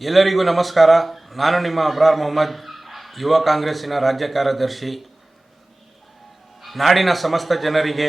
ಎಲ್ಲರಿಗೂ ನಮಸ್ಕಾರ. ನಾನು ನಿಮ್ಮ ಅಬ್ರಾರ್ ಮೊಹಮ್ಮದ್, ಯುವ ಕಾಂಗ್ರೆಸ್ಸಿನ ರಾಜ್ಯ ಕಾರ್ಯದರ್ಶಿ. ನಾಡಿನ ಸಮಸ್ತ ಜನರಿಗೆ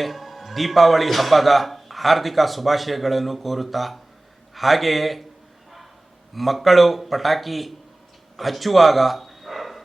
ದೀಪಾವಳಿ ಹಬ್ಬದ ಹಾರ್ದಿಕ ಶುಭಾಶಯಗಳನ್ನು ಕೋರುತ್ತಾ, ಹಾಗೆಯೇ ಮಕ್ಕಳು ಪಟಾಕಿ ಹಚ್ಚುವಾಗ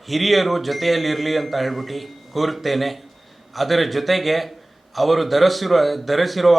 ಹಿರಿಯರು ಜೊತೆಯಲ್ಲಿರಲಿ ಅಂತ ಹೇಳ್ಬಿಟ್ಟು ಕೋರುತ್ತೇನೆ. ಅದರ ಜೊತೆಗೆ ಅವರು ಧರಿಸಿರುವ ಧರಿಸಿರುವ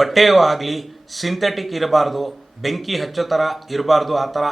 ಬಟ್ಟೆಯೂ ಆಗಲಿ ಸಿಂಥೆಟಿಕ್ ಇರಬಾರ್ದು, ಬೆಂಕಿ ಹಚ್ಚೋ ಥರ ಇರಬಾರ್ದು, ಆ ಥರ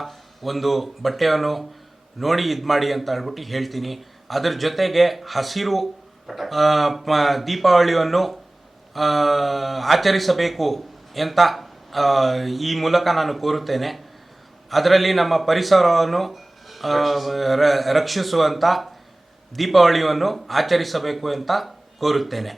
ಒಂದು ಬಟ್ಟೆಯನ್ನು ನೋಡಿ ಇದು ಮಾಡಿ ಅಂತ ಹೇಳ್ಬಿಟ್ಟು ಹೇಳ್ತೀನಿ. ಅದರ ಜೊತೆಗೆ ಹಸಿರು ದೀಪಾವಳಿಯನ್ನು ಆಚರಿಸಬೇಕು ಅಂತ ಈ ಮೂಲಕ ನಾನು ಕೋರುತ್ತೇನೆ. ಅದರಲ್ಲಿ ನಮ್ಮ ಪರಿಸರವನ್ನು ರಕ್ಷಿಸುವಂಥ ದೀಪಾವಳಿಯನ್ನು ಆಚರಿಸಬೇಕು ಅಂತ ಕೋರುತ್ತೇನೆ.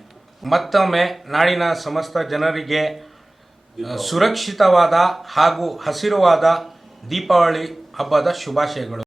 ಮತ್ತೊಮ್ಮೆ ನಾಡಿನ ಸಮಸ್ತ ಜನರಿಗೆ ಸುರಕ್ಷಿತವಾದ ಹಾಗೂ ಹಸಿರುವಾದ ದೀಪಾವಳಿ ಹಬ್ಬದ ಶುಭಾಶಯಗಳು.